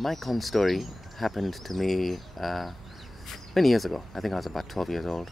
my con story happened to me uh, many years ago. I think I was about 12 years old.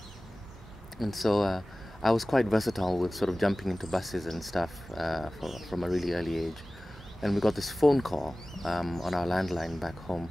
And so uh, I was quite versatile with sort of jumping into buses and stuff uh, for, from a really early age. And we got this phone call um, on our landline back home.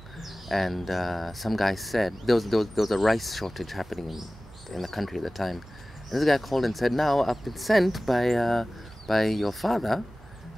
And uh, some guy said there was, there was, there was a rice shortage happening in, in the country at the time. And this guy called and said, Now I've been sent by, uh, by your father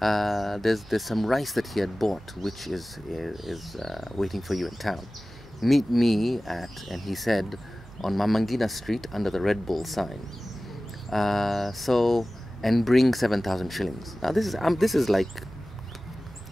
uh, there's there's some rice that he had bought, which is is, uh, waiting for you in town. Meet me at, and he said, on Mama Ngina Street under the Red Bull sign. Uh, so, and bring seven thousand shillings. Now this is um, this is like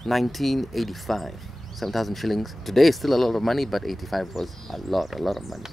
1985. Seven thousand shillings today is still a lot of money, but 85 was a lot, a lot of money.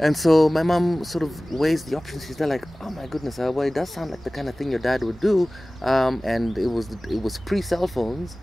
And so my mom sort of weighs the options. She's there like, oh my goodness, uh, well, it does sound like the kind of thing your dad would do. Um, and it was it was pre cell phones,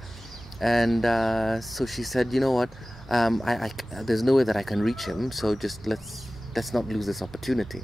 and uh, so she said, you know what, um, I, I, there's no way that I can reach him. So just let's let's not lose this opportunity.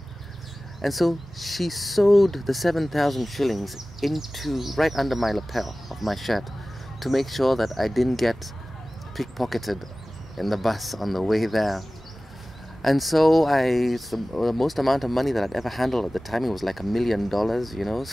And so she sewed the seven thousand shillings into right under my lapel of my shirt to make sure that I didn't get pickpocketed in the bus on the way there. And so I, the most amount of money that I'd ever handled at the time, it was like a million dollars, you know.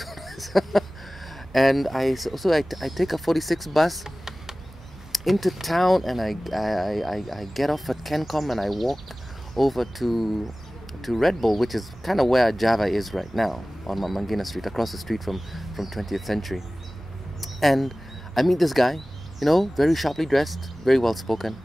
and I, so, so I, I take a 46 bus into town and I, I, I, I get off at Kencom and I walk over to, to Red Bull, which is kind of where Java is right now on Mama Ngina Street, across the street from, from 20th Century. And I meet this guy, you know, very sharply dressed, very well spoken.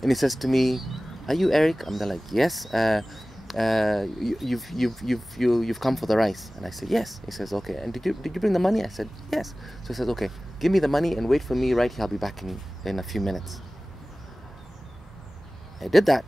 And he says to me, are you Eric? I'm like, yes. Uh, uh, you, you've you've you've you, you've come for the rice, and I said yes. He says okay. And did you did you bring the money? I said yes. So he says okay. Give me the money and wait for me right here. I'll be back in in a few minutes. I did that,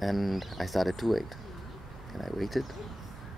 and I started to wait, and I waited,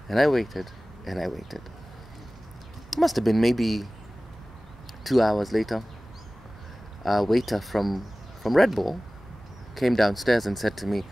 and I waited, and I waited. It must have been maybe two hours later. A waiter from from Red Bull came downstairs and said to me,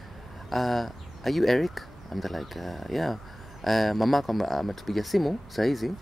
uh, are you Eric? I'm like, uh, yeah. Uh, mamako ametupigia simu saa hizi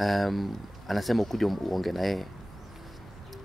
um, anasema ukuja uonge na yeye.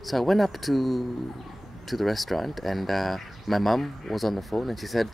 So I went up to to the restaurant and uh, my mom was on the phone and she said,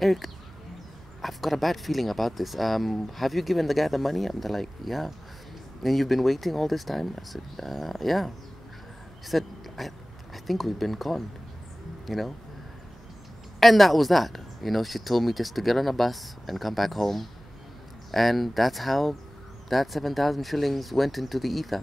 Eric, I've got a bad feeling about this. Um, have you given the guy the money? I'm like, yeah. And you've been waiting all this time? I said, uh, yeah. She said, I, I think we've been conned, you know? And that was that. You know, she told me just to get on a bus and come back home. And that's how that 7,000 shillings went into the ether.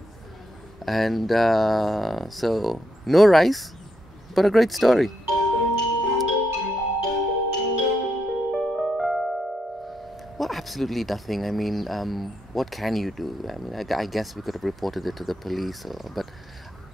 And uh, so, no rice, but a great story. Well, absolutely nothing. I mean, um, what can you do? I mean, I, I, guess we could have reported it to the police, or, but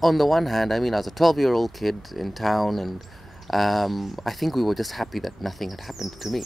on the one hand, I mean, I was a 12 year old kid in town and um, I think we were just happy that nothing had happened to me,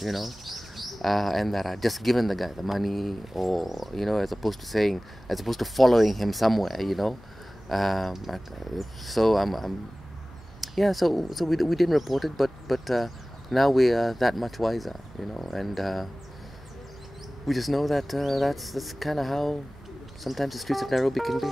you know, uh, and that I'd just given the guy the money, or you know, as opposed to saying, as opposed to following him somewhere, you know. Um, so I'm, I'm, yeah. So so we we didn't report it, but but uh, now we are that much wiser, you know, and uh, we just know that uh, that's that's kind of how sometimes the streets of Nairobi can be.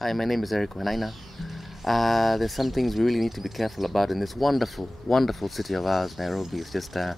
Hi, my name is Eric Wanaina. Uh, there's some things we really need to be careful about in this wonderful, wonderful city of ours, Nairobi. It's just uh,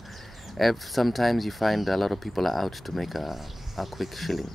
sometimes you find a lot of people are out to make a, a quick shilling.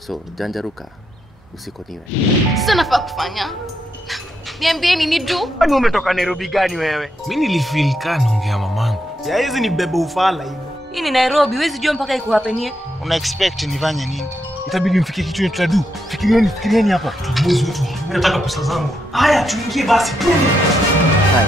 So janjaruka, usikoniwe. Sasa nafaa kufanya niambie nini tu? Kwani umetoka Nairobi gani wewe? Mi nilifeel kana naongea mamangu. Ya hizi ni bebe ufala hivi. Hii ni Nairobi, huwezi jua mpaka ikuhapenie. Una expect nifanye nini? Itabidi mfikie kitu cha du. Fikirieni, fikirieni hapa. Mbuzi wetu. Mimi nataka pesa zangu. Haya, tuingie basi. Hi,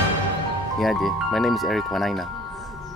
Niaje. My name is Eric Wanaina.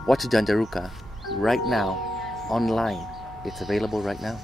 Watch Janjaruka right now online. It's available right now.